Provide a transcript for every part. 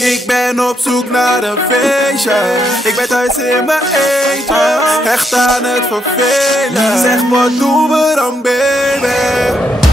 Ik ben op zoek naar een feestje. Ik ben thuis in mijn eentje. Hecht aan het vervelen. Zeg wat doen we dan, baby?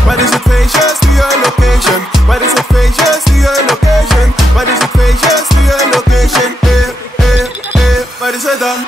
Waar is het feestje? Stuur your location. Waar is het feestje? Stuur your location. Waar is het feestje? Stuur your location. Eh, eh, eh. Waar is het dan?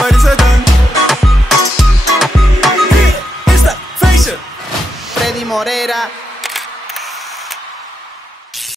Waar is het dan? Hier is de feestje. Freddy Morera.